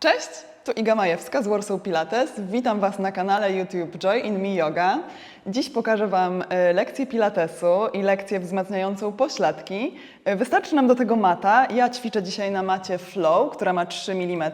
Cześć, tu Iga Majewska z Warsaw Pilates. Witam Was na kanale YouTube Joy in Me Yoga. Dziś pokażę Wam e, lekcję pilatesu i lekcję wzmacniającą pośladki. E, Wystarczy nam do tego mata. Ja ćwiczę dzisiaj na macie Flow, która ma 3 mm.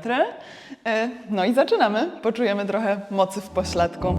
E, No i zaczynamy. Poczujemy trochę mocy w pośladku.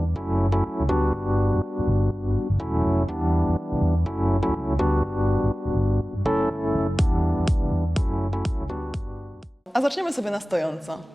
A zaczniemy sobie na stojąco.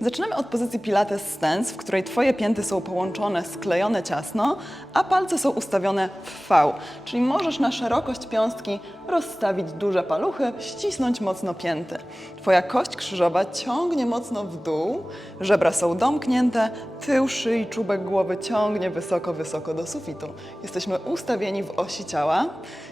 Zaczynamy od pozycji Pilates Stance, w której Twoje pięty są połączone, sklejone ciasno, a palce są ustawione w V, czyli możesz na szerokość piąstki rozstawić duże paluchy, ścisnąć mocno pięty. Twoja kość krzyżowa ciągnie mocno w dół, żebra są domknięte, tył szyi, czubek głowy ciągnie wysoko, wysoko do sufitu. Jesteśmy ustawieni w osi ciała,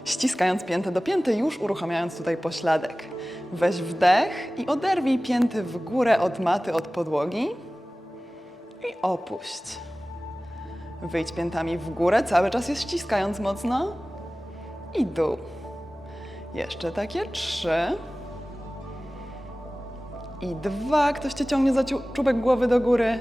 ściskając piętę do pięty, już uruchamiając tutaj pośladek. Weź wdech i oderwij pięty w górę od maty, od podłogi i opuść. Wyjdź piętami w górę, cały czas je ściskając mocno i dół. Jeszcze takie trzy. I dwa. Ktoś cię ciągnie za czubek głowy do góry.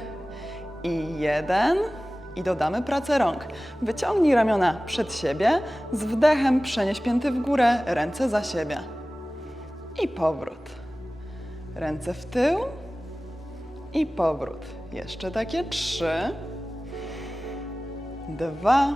I jeden. I dodamy pracę rąk. Wyciągnij ramiona przed siebie. Z wdechem przenieś pięty w górę, ręce za siebie. I powrót. Ręce w tył. I powrót. Jeszcze takie trzy. Dwa.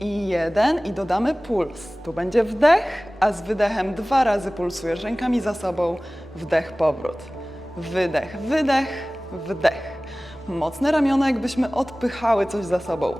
I jeden. I dodamy puls. Tu będzie wdech, a z wydechem dwa razy pulsujesz rękami za sobą. Wdech, powrót. Wydech, wydech, wdech. Mocne ramiona, jakbyśmy odpychały coś za sobą.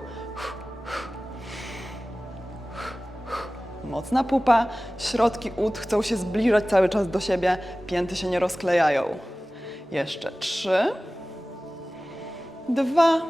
Mocna pupa, środki ud chcą się zbliżać cały czas do siebie, pięty się nie rozklejają. Jeszcze trzy, dwa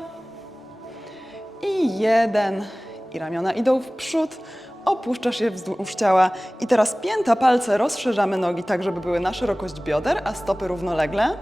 i jeden. I ramiona idą w przód, opuszczasz je wzdłuż ciała. I teraz pięta, palce, rozszerzamy nogi tak, żeby były na szerokość bioder, a stopy równolegle.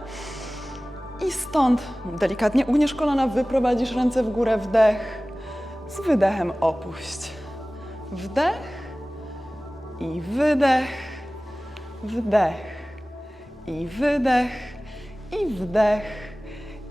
I stąd delikatnie ugniesz kolana, wyprowadzisz ręce w górę, wdech. Z wydechem opuść. Wdech i wydech, wdech i wydech i wdech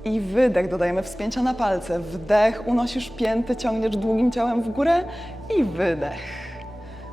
i wydech. Dodajemy wspięcia na palce. Wdech, unosisz pięty, ciągniesz długim ciałem w górę i wydech.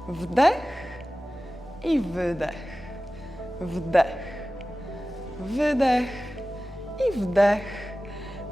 Wdech i wydech. Wdech. Wydech i wdech.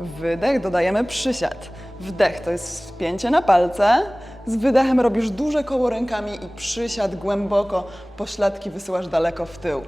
Wydech, dodajemy przysiad. Wdech to jest wspięcie na palce. Z wydechem robisz duże koło rękami i przysiad głęboko, pośladki wysyłasz daleko w tył.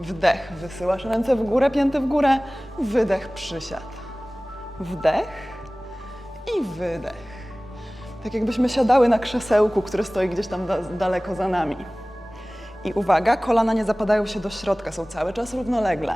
Wdech, wysyłasz ręce w górę, pięty w górę. Wydech, przysiad. Wdech i wydech. Tak jakbyśmy siadały na krzesełku, które stoi gdzieś tam da- daleko za nami. I uwaga, kolana nie zapadają się do środka, są cały czas równolegle.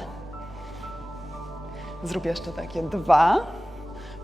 Zrób jeszcze takie dwa.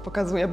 Pokazuję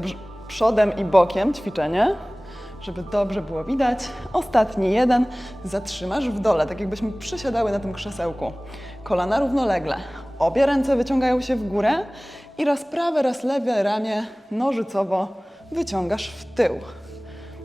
przodem i bokiem ćwiczenie, żeby dobrze było widać. Ostatni jeden. Zatrzymasz w dole, tak jakbyśmy przysiadały na tym krzesełku. Kolana równolegle. Obie ręce wyciągają się w górę i raz prawe, raz lewe ramię nożycowo wyciągasz w tył.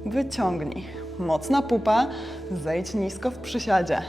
Wyciągnij. Mocna pupa. Zejdź nisko w przysiadzie.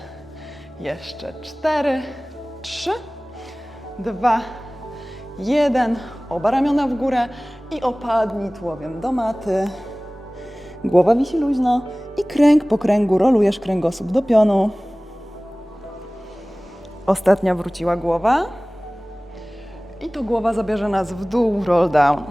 Jeszcze cztery, trzy, dwa, jeden. Oba ramiona w górę i opadnij tułowiem do maty. Głowa wisi luźno i kręg po kręgu rolujesz kręgosłup do pionu. Ostatnia wróciła głowa. I to głowa zabierze nas w dół, roll down.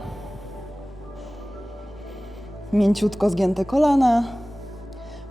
Mięciutko zgięte kolana,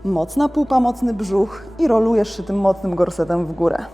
mocna pupa, mocny brzuch i rolujesz się tym mocnym gorsetem w górę.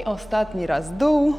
I ostatni raz dół.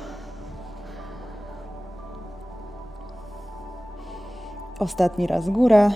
Ostatni raz góra.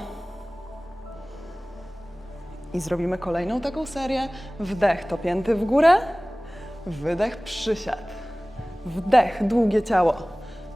I zrobimy kolejną taką serię. Wdech to pięty w górę. Wydech przysiad. Wdech, długie ciało.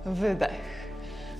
Wydech.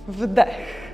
Wdech.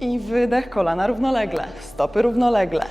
I wydech, kolana równolegle. Stopy równolegle.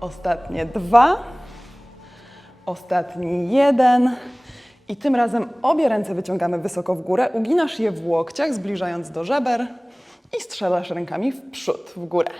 Ostatnie dwa. Ostatni jeden. I tym razem obie ręce wyciągamy wysoko w górę, uginasz je w łokciach, zbliżając do żeber i strzelasz rękami w przód, w górę.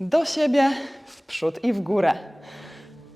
Do siebie, w przód i w górę.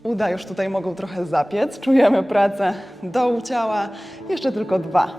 Uda już tutaj mogą trochę zapiec. Czujemy pracę dołu ciała. Jeszcze tylko dwa.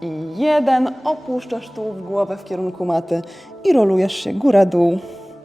I jeden. Opuszczasz tułów głowę w kierunku maty i rolujesz się góra-dół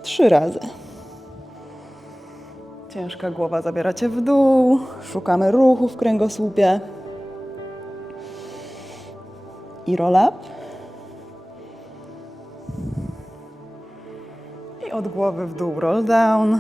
trzy razy. Ciężka głowa zabiera cię w dół. Szukamy ruchu w kręgosłupie. I roll up. I od głowy w dół roll down.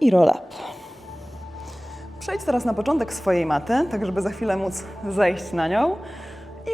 I roll up. Przejdź teraz na początek swojej maty, tak żeby za chwilę móc zejść na nią.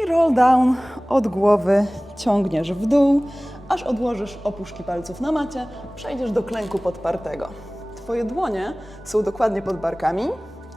I roll down od głowy ciągniesz w dół, aż odłożysz opuszki palców na macie, przejdziesz do klęku podpartego. Twoje dłonie są dokładnie pod barkami,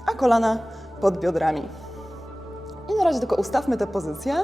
a kolana pod biodrami. I na razie tylko ustawmy tę pozycję.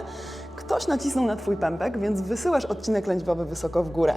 Ktoś nacisnął na Twój pępek, więc wysyłasz odcinek lędźwiowy wysoko w górę.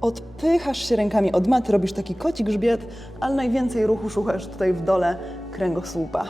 Odpychasz się rękami od maty, robisz taki koci grzbiet, ale najwięcej ruchu szukasz tutaj w dole kręgosłupa.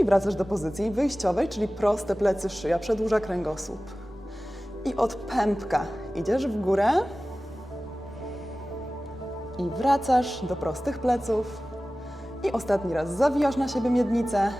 I wracasz do pozycji wyjściowej, czyli proste plecy, szyja, przedłuża kręgosłup. I od pępka idziesz w górę i wracasz do prostych pleców. I ostatni raz zawijasz na siebie miednicę,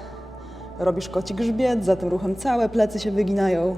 robisz koci grzbiet, za tym ruchem całe plecy się wyginają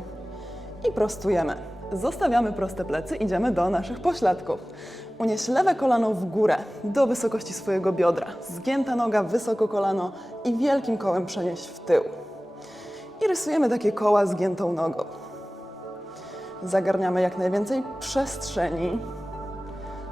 i prostujemy. Zostawiamy proste plecy, idziemy do naszych pośladków. Unieś lewe kolano w górę, do wysokości swojego biodra. Zgięta noga, wysoko kolano i wielkim kołem przenieś w tył. I rysujemy takie koła zgiętą nogą. Zagarniamy jak najwięcej przestrzeni.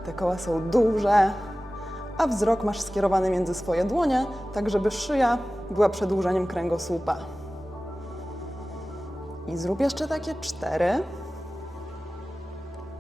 Te koła są duże, a wzrok masz skierowany między swoje dłonie, tak żeby szyja była przedłużeniem kręgosłupa. I zrób jeszcze takie cztery,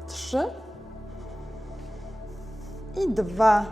trzy i dwa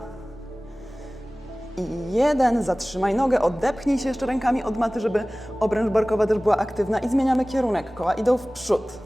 i jeden. Zatrzymaj nogę, odepchnij się jeszcze rękami od maty, żeby obręcz barkowa też była aktywna i zmieniamy kierunek. Koła idą w przód.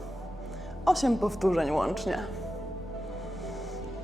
Osiem powtórzeń łącznie.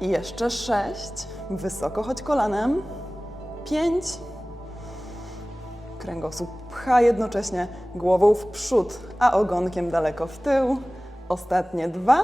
I jeszcze sześć. Wysoko chodź kolanem. Pięć. Kręgosłup pcha jednocześnie głową w przód, a ogonkiem daleko w tył. Ostatnie dwa.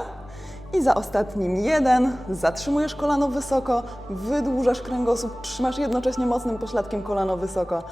I za ostatnim jeden. Zatrzymujesz kolano wysoko, wydłużasz kręgosłup, trzymasz jednocześnie mocnym pośladkiem kolano wysoko.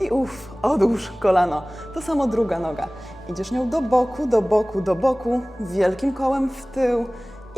I uff, odłóż kolano. To samo druga noga. Idziesz nią do boku, do boku, do boku, wielkim kołem w tył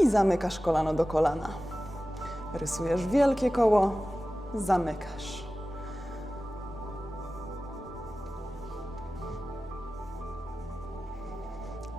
i zamykasz kolano do kolana. Rysujesz wielkie koło, zamykasz.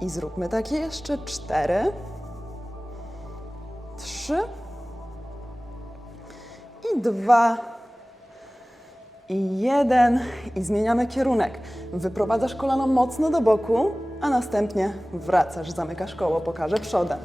I zróbmy takie jeszcze cztery, trzy i dwa i jeden. I zmieniamy kierunek. Wyprowadzasz kolano mocno do boku, a następnie wracasz, zamykasz koło, pokażę przodem.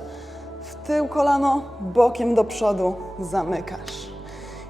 W tył kolano, bokiem do przodu, zamykasz.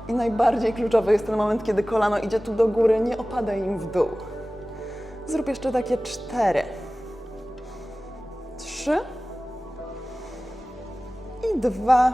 I najbardziej kluczowy jest ten moment, kiedy kolano idzie tu do góry, nie opadaj im w dół. Zrób jeszcze takie cztery, trzy i dwa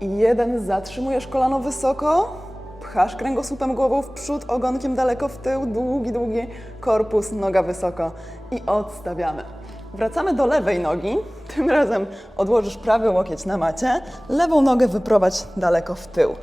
i jeden. Zatrzymujesz kolano wysoko, pchasz kręgosłupem głową w przód, ogonkiem daleko w tył, długi, długi korpus, noga wysoko i odstawiamy. Wracamy do lewej nogi. Tym razem odłożysz prawy łokieć na macie, lewą nogę wyprowadź daleko w tył.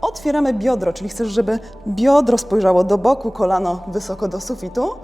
Otwieramy biodro, czyli chcesz, żeby biodro spojrzało do boku, kolano wysoko do sufitu.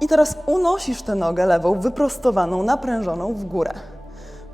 I teraz unosisz tę nogę lewą, wyprostowaną, naprężoną w górę.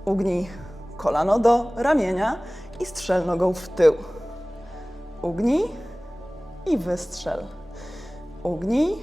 Ugnij kolano do ramienia i strzel nogą w tył. Ugnij i wystrzel. Ugnij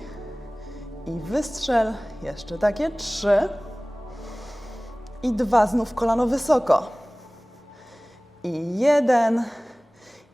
i wystrzel. Jeszcze takie trzy. I dwa, znów kolano wysoko. I jeden.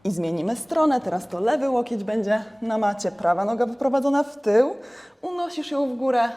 I zmienimy stronę. Teraz to lewy łokieć będzie na macie, prawa noga wyprowadzona w tył. Unosisz ją w górę,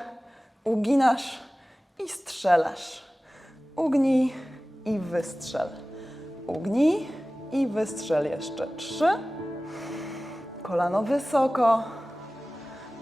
uginasz i strzelasz. Ugnij i wystrzel. Ugnij i wystrzel jeszcze trzy. Kolano wysoko.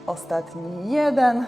Ostatni jeden.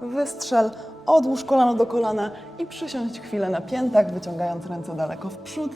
Wystrzel. Odłóż kolano do kolana i przysiądź chwilę na piętach, wyciągając ręce daleko w przód.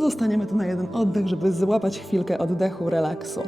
Zostaniemy tu na jeden oddech, żeby złapać chwilkę oddechu, relaksu.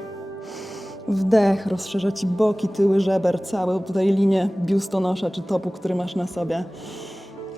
Wdech rozszerza Ci boki, tyły żeber, całą tutaj linię biustonosza czy topu, który masz na sobie.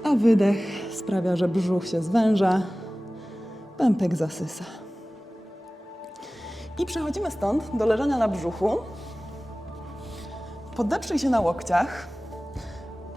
A wydech sprawia, że brzuch się zwęża, pępek zasysa. I przechodzimy stąd do leżenia na brzuchu. Podeprzyj się na łokciach.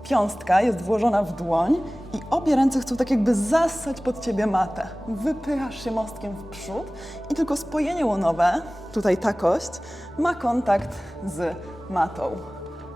Piąstka jest włożona w dłoń i obie ręce chcą tak jakby zassać pod ciebie matę. Wypychasz się mostkiem w przód i tylko spojenie łonowe, tutaj ta kość, ma kontakt z matą.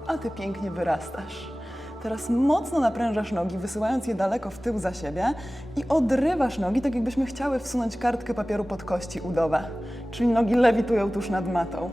A ty pięknie wyrastasz. Teraz mocno naprężasz nogi, wysyłając je daleko w tył za siebie i odrywasz nogi, tak jakbyśmy chciały wsunąć kartkę papieru pod kości udowe. Czyli nogi lewitują tuż nad matą.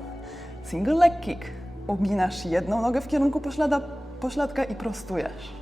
Single leg kick. Uginasz jedną nogę w kierunku poślada, pośladka i prostujesz.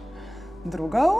Drugą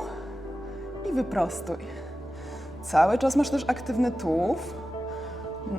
i wyprostuj. Cały czas masz też aktywny tułów.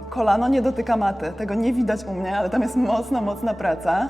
Kolano nie dotyka maty. Tego nie widać u mnie, ale tam jest mocna, mocna praca.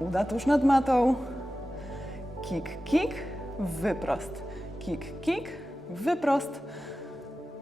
Uda tuż nad matą. Kick, kick, wyprost. Kick, kick, wyprost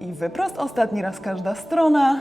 i wyprost. Ostatni raz każda strona.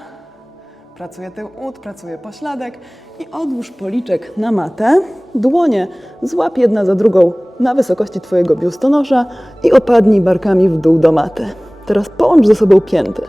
Pracuje tył ud, pracuje pośladek i odłóż policzek na matę. Dłonie złap jedna za drugą na wysokości Twojego biustonosza i opadnij barkami w dół do maty. Teraz połącz ze sobą pięty.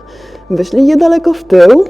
Wyślij je daleko w tył.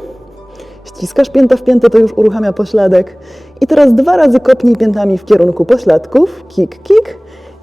Ściskasz pięta w piętę, to już uruchamia pośladek. I teraz dwa razy kopnij piętami w kierunku pośladków. Kik, kik.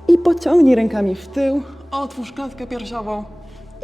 I pociągnij rękami w tył. Otwórz klatkę piersiową.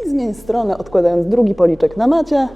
I zmień stronę, odkładając drugi policzek na macie.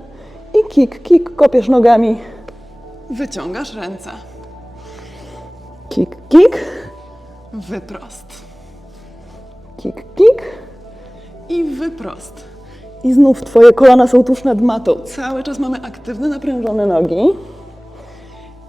I kik, kik, kopiesz nogami. Wyciągasz ręce. Kik, kik. Wyprost. Kik, kik. I wyprost. I znów Twoje kolana są tuż nad matą. Cały czas mamy aktywne, naprężone nogi.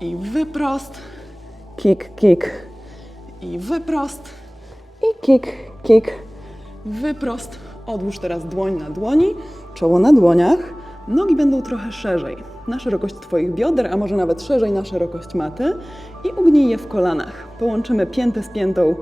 I wyprost. Kik, kik. I wyprost. I kik, kik. Wyprost. Odłóż teraz dłoń na dłoni, czoło na dłoniach. Nogi będą trochę szerzej, na szerokość Twoich bioder, a może nawet szerzej na szerokość maty. I ugnij je w kolanach. Połączymy piętę z piętą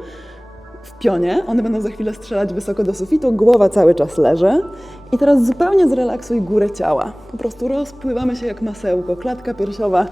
w pionie. One będą za chwilę strzelać wysoko do sufitu, głowa cały czas leży. I teraz zupełnie zrelaksuj górę ciała. Po prostu rozpływamy się jak masełko. Klatka piersiowa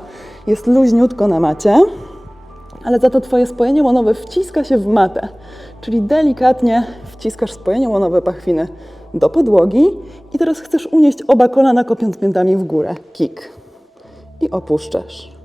jest luźniutko na macie, ale za to Twoje spojenie łonowe wciska się w matę. Czyli delikatnie wciskasz spojenie łonowe pachwiny do podłogi i teraz chcesz unieść oba kolana kopiąc piętami w górę. Kik. I opuszczasz.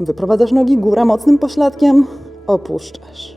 Wyprowadzasz nogi góra mocnym pośladkiem, opuszczasz.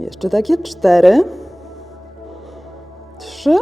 Jeszcze takie cztery, trzy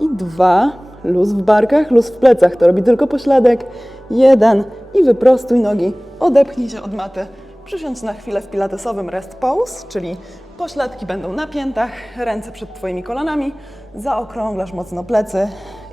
i dwa. Luz w barkach, luz w plecach. To robi tylko pośladek. Jeden i wyprostuj nogi. Odepchnij się od maty. Przysiądź na chwilę w pilatesowym rest pose, czyli pośladki będą na piętach, ręce przed Twoimi kolanami. Zaokrąglasz mocno plecy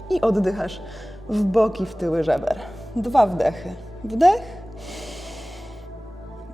i oddychasz w boki, w tyły żeber. Dwa wdechy. Wdech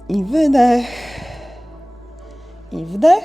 i wydech. I wdech.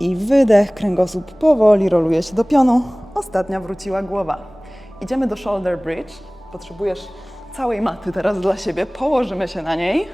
I wydech. Kręgosłup powoli roluje się do pionu. Ostatnia wróciła głowa. Idziemy do shoulder bridge. Potrzebujesz całej maty teraz dla siebie. Położymy się na niej.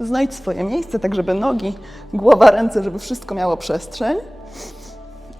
Znajdź swoje miejsce, tak żeby nogi, głowa, ręce, żeby wszystko miało przestrzeń.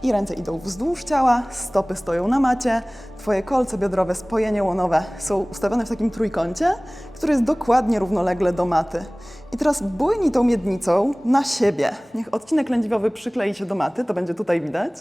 I ręce idą wzdłuż ciała, stopy stoją na macie, Twoje kolce biodrowe, spojenie łonowe są ustawione w takim trójkącie, który jest dokładnie równolegle do maty. I teraz bójnij tą miednicą na siebie. Niech odcinek lędźwiowy przyklei się do maty, to będzie tutaj widać.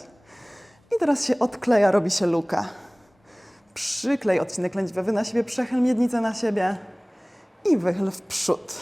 I teraz się odkleja, robi się luka. Przyklej odcinek lędźwiowy na siebie, przechyl miednicę na siebie i wychyl w przód.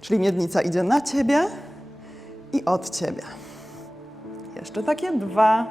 Czyli miednica idzie na ciebie i od ciebie. Jeszcze takie dwa.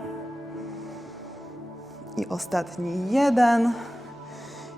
I ostatni jeden.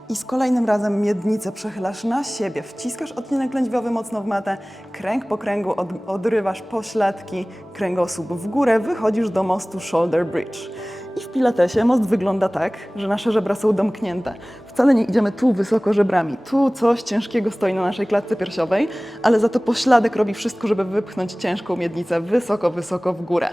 I z kolejnym razem miednicę przechylasz na siebie, wciskasz odcinek lędźwiowy mocno w matę, kręg po kręgu od, odrywasz pośladki, kręgosłup w górę, wychodzisz do mostu shoulder bridge. I w pilatesie most wygląda tak, że nasze żebra są domknięte. Wcale nie idziemy tu wysoko żebrami. Tu coś ciężkiego stoi na naszej klatce piersiowej, ale za to pośladek robi wszystko, żeby wypchnąć ciężką miednicę wysoko, wysoko w górę.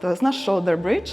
To jest nasz shoulder bridge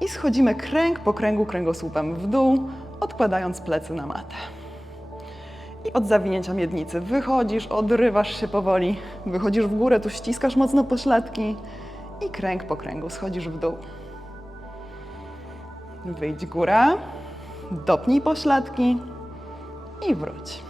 i schodzimy kręg po kręgu kręgosłupem w dół, odkładając plecy na matę. I od zawinięcia miednicy wychodzisz, odrywasz się powoli, wychodzisz w górę, tu ściskasz mocno pośladki i kręg po kręgu schodzisz w dół. Wyjdź góra, dopnij pośladki i wróć.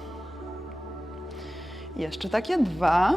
Jeszcze takie dwa.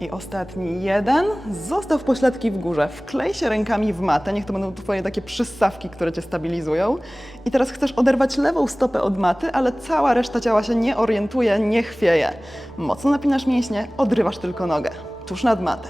I ostatni jeden. Zostaw pośladki w górze. Wklej się rękami w matę. Niech to będą Twoje takie przyssawki, które Cię stabilizują. I teraz chcesz oderwać lewą stopę od maty, ale cała reszta ciała się nie orientuje, nie chwieje. Mocno napinasz mięśnie, odrywasz tylko nogę. Tuż nad matę.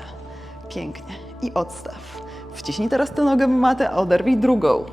Pięknie. I odstaw. Wciśnij teraz tę nogę w matę, a oderwij drugą.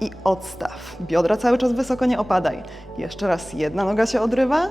I odstaw. Biodra cały czas wysoko nie opadaj. Jeszcze raz jedna noga się odrywa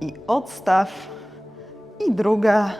i odstaw. I druga.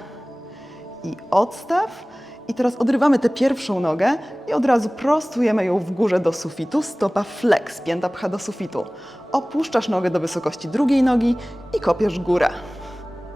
I odstaw. I teraz odrywamy tę pierwszą nogę i od razu prostujemy ją w górze do sufitu. Stopa flex, pięta pcha do sufitu. Opuszczasz nogę do wysokości drugiej nogi i kopiesz górę.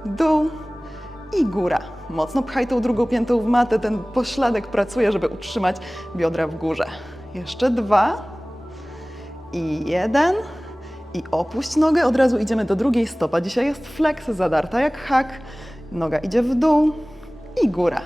Dół i góra. Mocno pchaj tą drugą piętą w matę. Ten pośladek pracuje, żeby utrzymać biodra w górze. Jeszcze dwa. I jeden. I opuść nogę, od razu idziemy do drugiej stopa. Dzisiaj jest flex, zadarta jak hak. Noga idzie w dół i góra.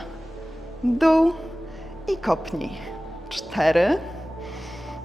Dół i kopnij. Cztery.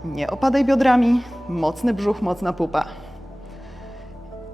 Nie opadaj biodrami. Mocny brzuch, mocna pupa.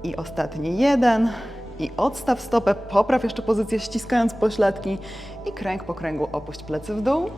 I ostatni jeden. I odstaw stopę, popraw jeszcze pozycję ściskając pośladki i kręg po kręgu opuść plecy w dół.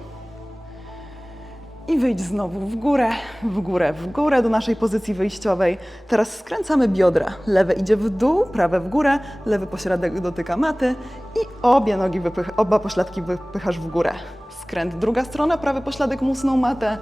I wyjdź znowu w górę, w górę, w górę do naszej pozycji wyjściowej. Teraz skręcamy biodra. Lewe idzie w dół, prawe w górę, lewy pośrodek dotyka maty i obie nogi, oba pośladki wypychasz w górę. Skręt druga strona, prawy pośladek musnął matę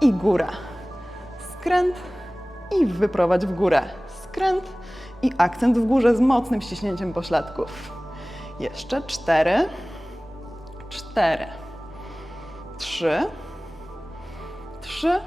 i góra. Skręt i wyprowadź w górę. Skręt i akcent w górze z mocnym ściśnięciem pośladków. Jeszcze cztery, cztery, trzy, trzy,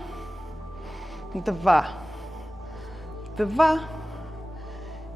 dwa, dwa,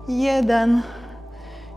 jeden,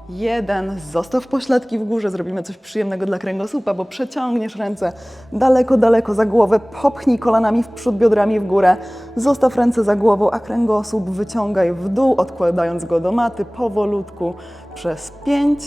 jeden. Zostaw pośladki w górze, zrobimy coś przyjemnego dla kręgosłupa, bo przeciągniesz ręce daleko, daleko za głowę, popchnij kolanami w przód, biodrami w górę, zostaw ręce za głową, a kręgosłup wyciągaj w dół, odkładając go do maty powolutku przez pięć,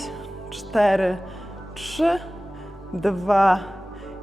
cztery, trzy, dwa,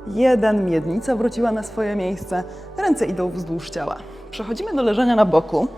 jeden. Miednica wróciła na swoje miejsce. Ręce idą wzdłuż ciała. Przechodzimy do leżenia na boku.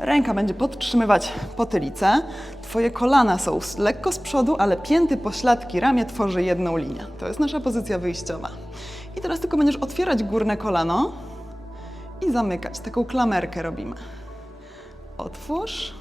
Ręka będzie podtrzymywać potylicę. Twoje kolana są lekko z przodu, ale pięty, pośladki, ramię tworzy jedną linię. To jest nasza pozycja wyjściowa. I teraz tylko będziesz otwierać górne kolano i zamykać. Taką klamerkę robimy. Otwórz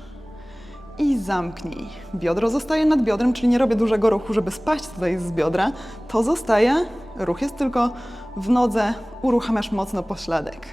i zamknij. Biodro zostaje nad biodrem, czyli nie robię dużego ruchu, żeby spaść tutaj z biodra. To zostaje, ruch jest tylko w nodze, uruchamiasz mocno pośladek.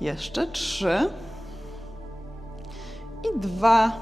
Jeszcze trzy i dwa.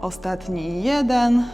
Ostatni jeden.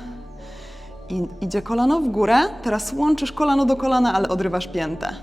I idzie kolano w górę. Teraz łączysz kolano do kolana, ale odrywasz piętę.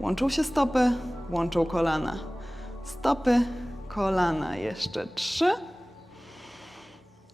Łączą się stopy, łączą kolana. Stopy, kolana. Jeszcze trzy.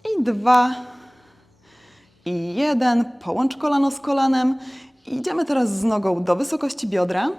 I dwa. I jeden. Połącz kolano z kolanem. Idziemy teraz z nogą do wysokości biodra.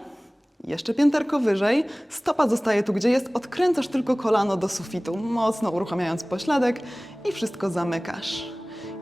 Jeszcze pięterko wyżej. Stopa zostaje tu, gdzie jest. Odkręcasz tylko kolano do sufitu, mocno uruchamiając pośladek i wszystko zamykasz.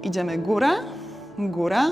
Idziemy górę, góra.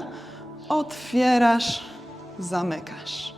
Otwierasz, zamykasz.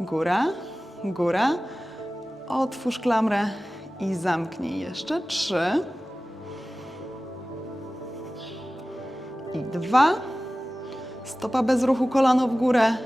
Góra, góra. Otwórz klamrę i zamknij. Jeszcze trzy. i dwa. Stopa bez ruchu, kolano w górę.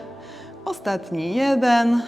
Ostatni jeden.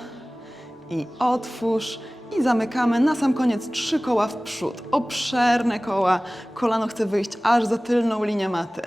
I otwórz. I zamykamy na sam koniec trzy koła w przód. Obszerne koła. Kolano chce wyjść aż za tylną linię maty.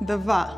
Dwa.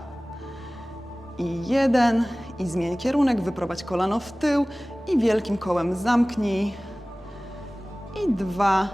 I jeden. I zmień kierunek, wyprowadź kolano w tył. I wielkim kołem zamknij. I dwa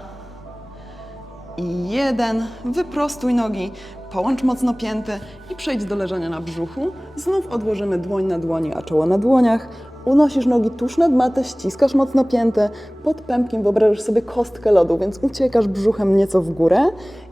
i jeden. Wyprostuj nogi, połącz mocno pięty i przejdź do leżenia na brzuchu. Znów odłożymy dłoń na dłoni, a czoło na dłoniach. Unosisz nogi tuż nad matę, ściskasz mocno piętę. Pod pępkiem wyobrażasz sobie kostkę lodu, więc uciekasz brzuchem nieco w górę.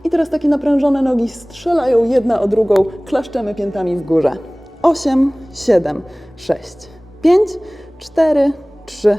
I teraz takie naprężone nogi strzelają jedna o drugą, klaszczemy piętami w górze. 8, 7, 6, 5, 4, 3,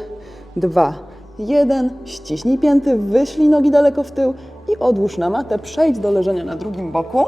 2, 1. Ściśnij pięty, wyślij nogi daleko w tył i odłóż na matę. Przejdź do leżenia na drugim boku.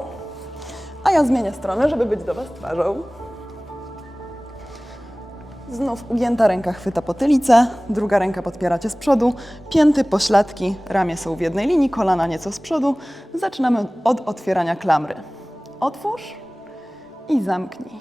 A ja zmienię stronę, żeby być do Was twarzą. Znów ugięta ręka chwyta potylicę, druga ręka podpiera cię z przodu, pięty, pośladki, ramię są w jednej linii, kolana nieco z przodu. Zaczynamy od otwierania klamry. Otwórz i zamknij.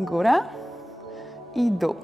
Góra i dół.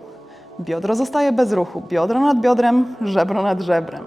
Biodro zostaje bez ruchu. Biodro nad biodrem, żebro nad żebrem.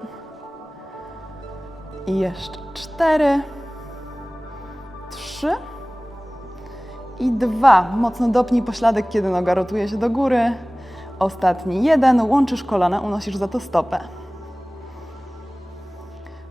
I jeszcze cztery, trzy i dwa. Mocno dopnij pośladek, kiedy noga rotuje się do góry. Ostatni jeden. Łączysz kolana, unosisz za to stopę.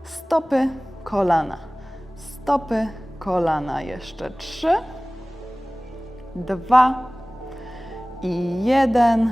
Stopy, kolana. Stopy, kolana. Jeszcze trzy, dwa i jeden.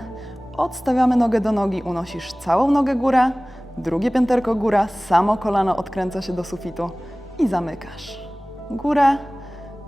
Odstawiamy nogę do nogi, unosisz całą nogę górę, drugie pięterko góra, samo kolano odkręca się do sufitu i zamykasz. Góra,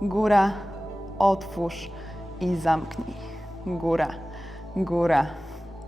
góra, otwórz i zamknij. Góra, góra,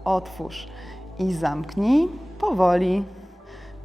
otwórz i zamknij. Powoli,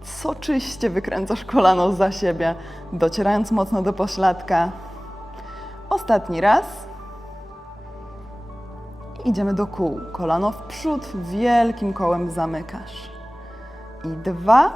soczyście wykręcasz kolano za siebie, docierając mocno do pośladka. Ostatni raz. Idziemy do kół. Kolano w przód, wielkim kołem zamykasz. I dwa.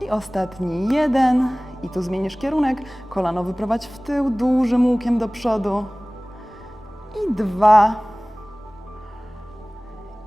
I ostatni jeden. I tu zmienisz kierunek. Kolano wyprowadź w tył, dużym łukiem do przodu. I dwa.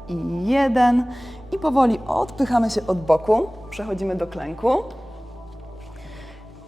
I jeden. I powoli odpychamy się od boku. Przechodzimy do klęku.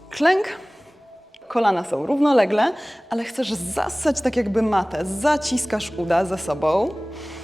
Klęk Kolana są równolegle, ale chcesz zassać tak jakby matę. Zaciskasz uda ze sobą,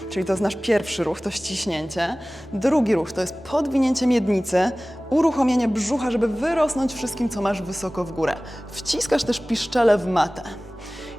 czyli to jest nasz pierwszy ruch, to ściśnięcie. Drugi ruch to jest podwinięcie miednicy, uruchomienie brzucha, żeby wyrosnąć wszystkim, co masz wysoko w górę. Wciskasz też piszczele w matę.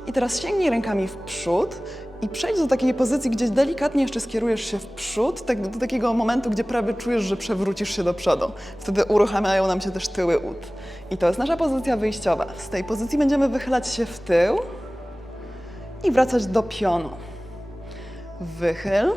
I teraz sięgnij rękami w przód i przejdź do takiej pozycji, gdzie delikatnie jeszcze skierujesz się w przód, tak do takiego momentu, gdzie prawie czujesz, że przewrócisz się do przodu. Wtedy uruchamiają nam się też tyły ud. I to jest nasza pozycja wyjściowa. Z tej pozycji będziemy wychylać się w tył i wracać do pionu. Wychyl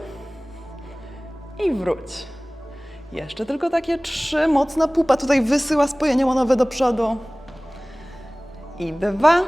i wróć. Jeszcze tylko takie trzy. Mocna pupa tutaj wysyła spojenie łonowe do przodu. I dwa.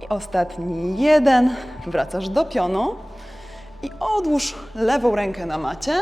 I ostatni jeden. Wracasz do pionu i odłóż lewą rękę na macie.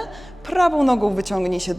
Prawą nogą wyciągnij się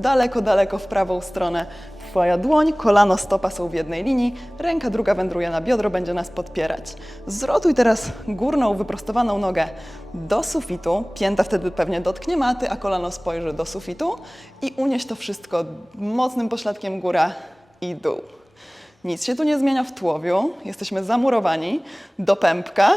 daleko, daleko w prawą stronę. Twoja dłoń, kolano, stopa są w jednej linii, ręka druga wędruje na biodro, będzie nas podpierać. Zrotuj teraz górną, wyprostowaną nogę do sufitu. Pięta wtedy pewnie dotknie maty, a kolano spojrzy do sufitu. I unieś to wszystko mocnym pośladkiem góra i dół. Nic się tu nie zmienia w tułowiu, jesteśmy zamurowani do pępka,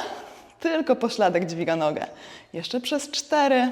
tylko pośladek dźwiga nogę. Jeszcze przez cztery,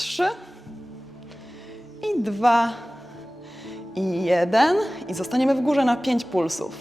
trzy i dwa i jeden i zostaniemy w górze na pięć pulsów.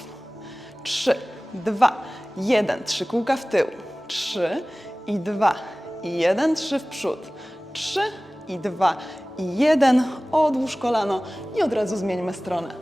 Trzy, dwa, jeden, trzy kółka w tył. Trzy i dwa i jeden, trzy w przód. Trzy i dwa i jeden. Odłóż kolano i od razu zmieńmy stronę.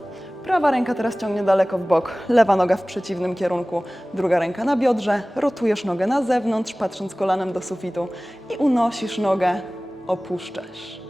Prawa ręka teraz ciągnie daleko w bok, lewa noga w przeciwnym kierunku, druga ręka na biodrze, rotujesz nogę na zewnątrz, patrząc kolanem do sufitu i unosisz nogę, opuszczasz.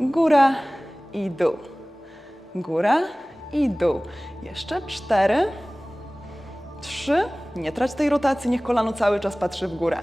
Góra i dół. Góra i dół. Jeszcze cztery, trzy, nie trać tej rotacji, niech kolano cały czas patrzy w górę.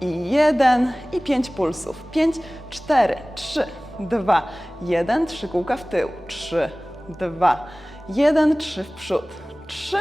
I jeden, i pięć pulsów. Pięć, cztery, trzy, dwa, jeden, trzy kółka w tył. Trzy, dwa, jeden, trzy w przód. Trzy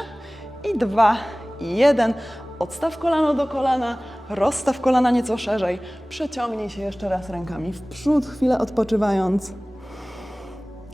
i dwa, i jeden. Odstaw kolano do kolana, rozstaw kolana nieco szerzej. Przeciągnij się jeszcze raz rękami w przód, chwilę odpoczywając.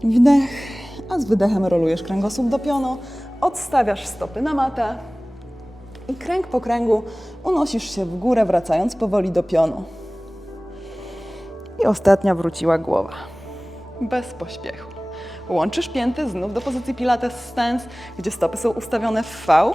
Wdech, a z wydechem rolujesz kręgosłup do pionu, odstawiasz stopy na matę i kręg po kręgu unosisz się w górę, wracając powoli do pionu. I ostatnia wróciła głowa. Bez pośpiechu. Łączysz pięty znów do pozycji Pilates Stance, gdzie stopy są ustawione w V.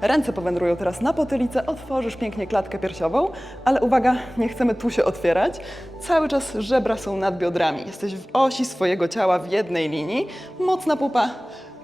Ręce powędrują teraz na potylicę, otworzysz pięknie klatkę piersiową, ale uwaga, nie chcemy tu się otwierać. Cały czas żebra są nad biodrami. Jesteś w osi swojego ciała w jednej linii. Mocna pupa,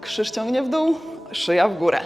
krzyż ciągnie w dół, szyja w górę.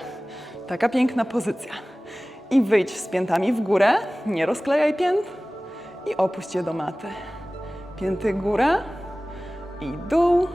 Taka piękna pozycja. I wyjdź z piętami w górę, nie rozklejaj pięt i opuść je do maty. Pięty góra i dół,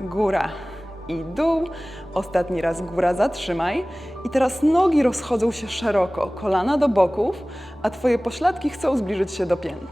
góra i dół. Ostatni raz góra, zatrzymaj. I teraz nogi rozchodzą się szeroko, kolana do boków, a Twoje pośladki chcą zbliżyć się do pięt.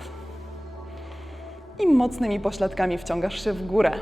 I mocnymi pośladkami wciągasz się w górę.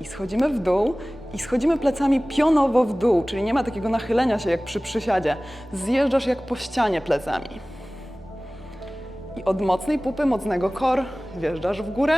I schodzimy w dół i schodzimy plecami pionowo w dół, czyli nie ma takiego nachylenia się jak przy przysiadzie. Zjeżdżasz jak po ścianie plecami. I od mocnej pupy, mocnego kor wjeżdżasz w górę.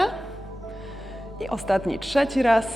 I ostatni, trzeci raz.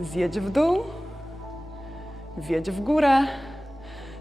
Zjedź w dół. Wjedź w górę.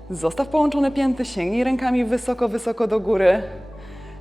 Zostaw połączone pięty, sięgnij rękami wysoko, wysoko do góry.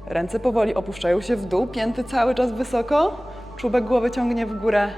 Ręce powoli opuszczają się w dół, pięty cały czas wysoko, czubek głowy ciągnie w górę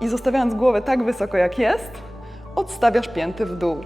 i zostawiając głowę tak wysoko jak jest, odstawiasz pięty w dół,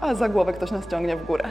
a za głowę ktoś nas ciągnie w górę.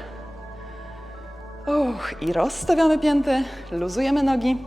Uch, I rozstawiamy pięty, luzujemy nogi,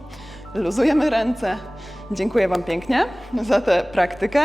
luzujemy ręce. Dziękuję Wam pięknie za tę praktykę.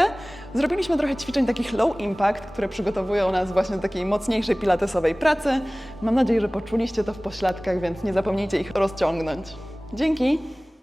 Zrobiliśmy trochę ćwiczeń takich low impact, które przygotowują nas właśnie do takiej mocniejszej pilatesowej pracy. Mam nadzieję, że poczuliście to w pośladkach, więc nie zapomnijcie ich rozciągnąć. Dzięki!